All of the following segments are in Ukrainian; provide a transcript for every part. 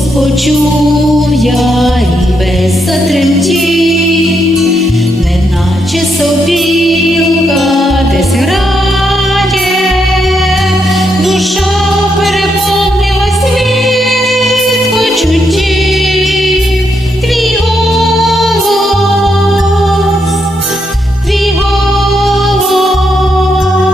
почув я і весь затремтів, неначе сопілка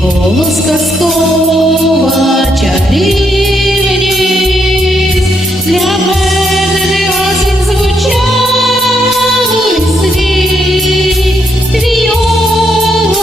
голос казкова чарівність, для мене не раз він звучав у твій голос,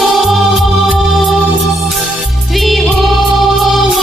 твій голос,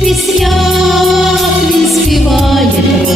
пісня він співає про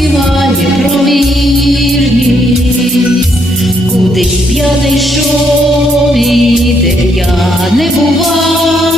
співає про вірність, куди б я не і де я не бував,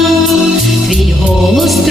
твій голос